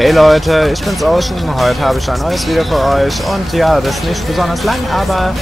Hey Leute, ich bin's Ocean. Heute habe ich ein neues Video für euch und ja, das ist nicht besonders lang, aber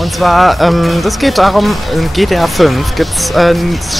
und zwar, ähm, das geht darum, in GTA 5 gibt's äh,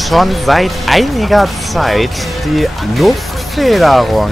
schon seit einiger Zeit die Luftfederung.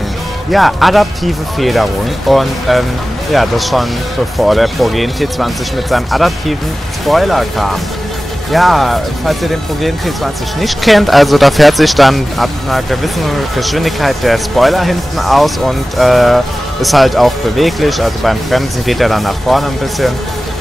Ja, adaptive Federung und ähm, ja, das schon bevor der Progen T20 mit seinem adaptiven Spoiler kam. Ja, falls ihr den Progen T20 nicht kennt, also da fährt sich dann ab einer gewissen Geschwindigkeit der Spoiler hinten aus und äh, ist halt auch beweglich, also beim Bremsen geht er dann nach vorne ein bisschen.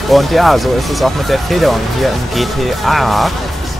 Und ja, so ist es auch mit der Federung hier im GTA.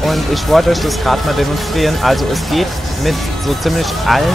Und ich wollte euch das gerade mal demonstrieren. Also es geht mit so ziemlich allen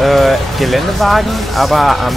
äh, Geländewagen, aber am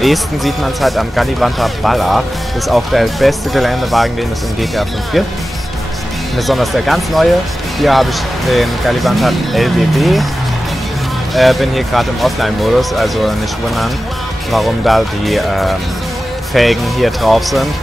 ehesten sieht man es halt am Gallivanta Baller. Das ist auch der beste Geländewagen, den es in GTA 5 gibt besonders der ganz neue. Hier habe ich den Galibantat LBB. Äh, bin hier gerade im Offline-Modus, also nicht wundern, warum da die ähm, Felgen hier drauf sind.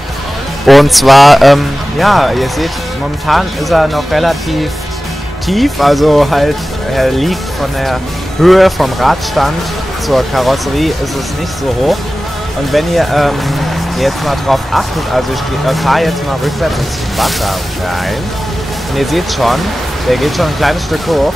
Und zwar, ähm, ja, ihr seht, momentan ist er noch relativ tief, also halt, er liegt von der Höhe vom Radstand zur Karosserie ist es nicht so hoch. Und wenn ihr ähm, jetzt mal drauf achtet, also ich äh, fahre jetzt mal rückwärts ins Wasser rein. Und ihr seht schon, der geht schon ein kleines Stück hoch.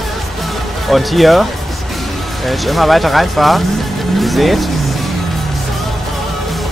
Und hier, wenn ich immer weiter reinfahre, ihr seht,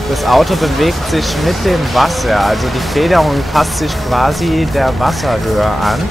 das Auto bewegt sich mit dem Wasser. Also die Federung passt sich quasi der Wasserhöhe an.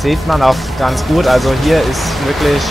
Sieht man auch ganz gut. Also hier ist wirklich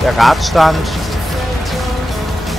der Radstand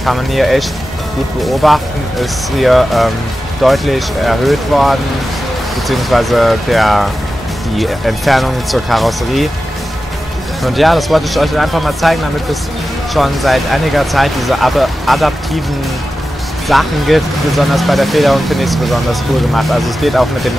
kann man hier echt gut beobachten, ist hier ähm, deutlich erhöht worden, beziehungsweise der, die Entfernung zur Karosserie. Und ja, das wollte ich euch einfach mal zeigen, damit es schon seit einiger Zeit diese adaptiven Sachen gibt. Besonders bei der Federung finde ich es besonders cool gemacht. Also es geht auch mit dem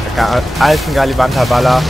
alten Galivanta Baller.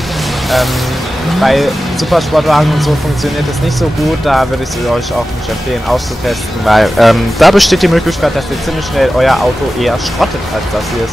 Ähm, bei Supersportwagen und so funktioniert es nicht so gut. Da würde ich euch auch nicht empfehlen auszutesten, weil ähm, da besteht die Möglichkeit, dass ihr ziemlich schnell euer Auto eher schrottet, als dass ihr es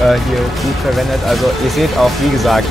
äh, hier gut verwendet. Also ihr seht auch, wie gesagt,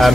ähm,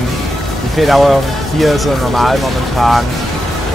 die Federung hier so normal momentan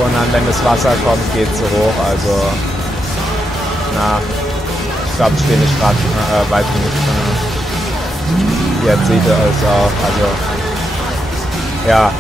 und dann, wenn das Wasser kommt, geht es so hoch. Also, na, ich glaube, ich stehe nicht gerade äh, weit genug von Jetzt seht ihr es auch. Also, ja.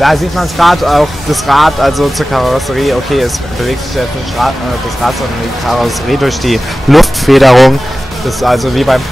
Da sieht man es gerade auch das Rad, also zur Karosserie. Okay, es bewegt sich jetzt nicht Rad, äh, das Rad, sondern die Karosserie durch die Luftfederung. Das ist also wie beim.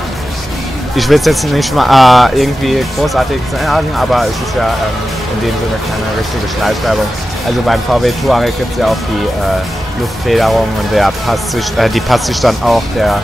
Ich will es jetzt nicht mal äh, irgendwie großartig sagen, aber es ist ja ähm, in dem Sinne keine richtige Schleichwerbung. Also beim VW Touareg gibt es ja auch die äh, Luftfederung und der passt sich, äh, die passt sich dann auch der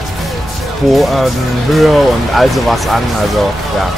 Bodenhöhe und all sowas an. Also ja,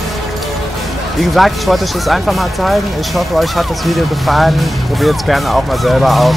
wie gesagt, ich wollte euch das einfach mal zeigen. Ich hoffe, euch hat das Video gefallen. Probiert es gerne auch mal selber aus.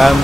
Ähm,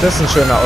das ist ein schöner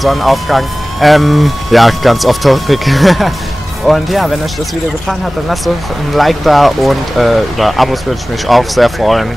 Sonnenaufgang. Ähm, ja, ganz off topic. und ja, wenn euch das Video gefallen hat, dann lasst doch ein Like da und äh, über Abos würde ich mich auch sehr freuen.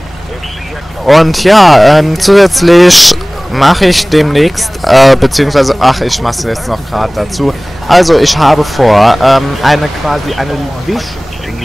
Und ja, ähm, zusätzlich mache ich demnächst, äh, beziehungsweise, ach, ich mache es jetzt noch gerade dazu. Also ich habe vor, ähm, eine quasi eine Wish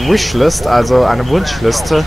Wishlist, also eine Wunschliste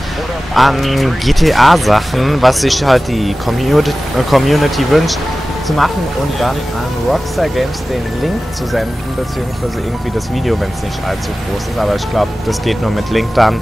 an GTA-Sachen, was sich halt die Community, äh, Community wünscht, zu machen und dann an Rockstar Games den Link zu senden, beziehungsweise irgendwie das Video, wenn es nicht allzu groß ist, aber ich glaube, das geht nur mit Link dann.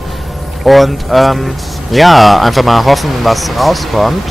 Und ähm, ja, einfach mal hoffen, was rauskommt.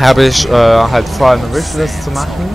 Habe ich äh, halt vor, eine Wishlist zu machen.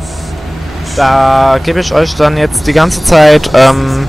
Da gebe ich euch dann jetzt die ganze Zeit ähm,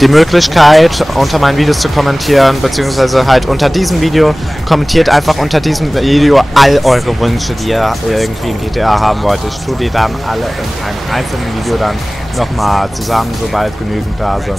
die Möglichkeit, unter meinen Videos zu kommentieren, beziehungsweise halt unter diesem Video. Kommentiert einfach unter diesem Video all eure Wünsche, die ihr irgendwie in GTA haben wollt. Ich tue die dann alle in einem einzelnen Video dann nochmal zusammen, sobald genügend da sind.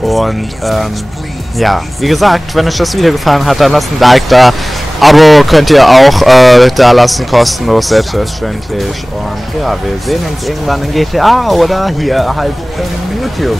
Und ähm, ja, wie gesagt, wenn euch das Video gefallen hat, dann lasst ein Like da. Abo könnt ihr auch äh, da lassen, kostenlos, selbstverständlich. Und ja, wir sehen uns irgendwann in GTA oder hier halt in YouTube.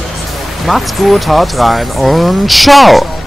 Macht's gut, haut rein und ciao!